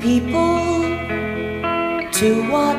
people to what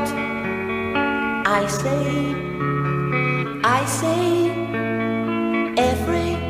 I say. I say everybody's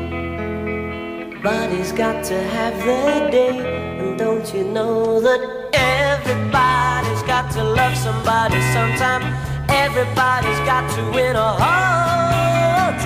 got to have their day, and don't you know that everybody's got to love somebody sometime? Everybody's got to win a heart.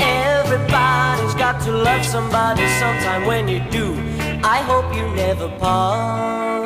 Everybody's got to love somebody sometime. When you do, I hope you never part.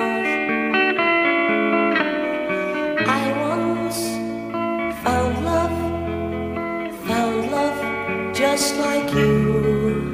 Just like you.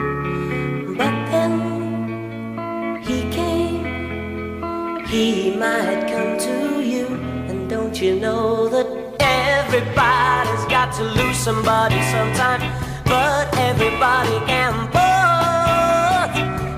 But then he came, he might come to you. And don't you know that everybody's got to lose somebody sometime? But everybody can both.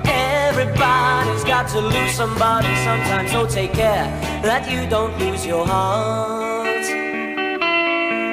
Everybody's got to lose somebody sometime. So take care that you don't lose your heart.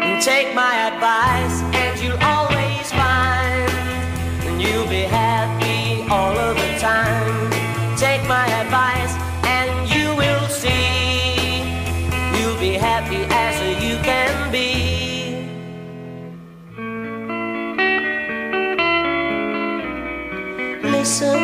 And take my advice, my advice, and you will see, you'll be happy as you can be. Listen,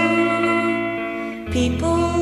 people,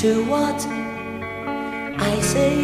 to what I say.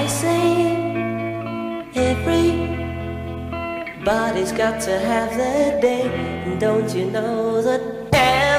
I say, every. everybody's got to have their day. Don't you know that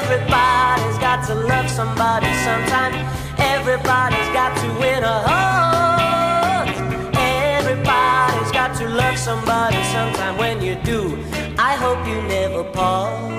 everybody's got to love somebody sometime? Everybody's got to win a heart. Everybody's got to love somebody sometime. When you do, I hope you never part.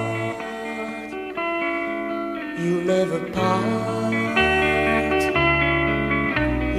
You never part.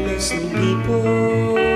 Listen, people.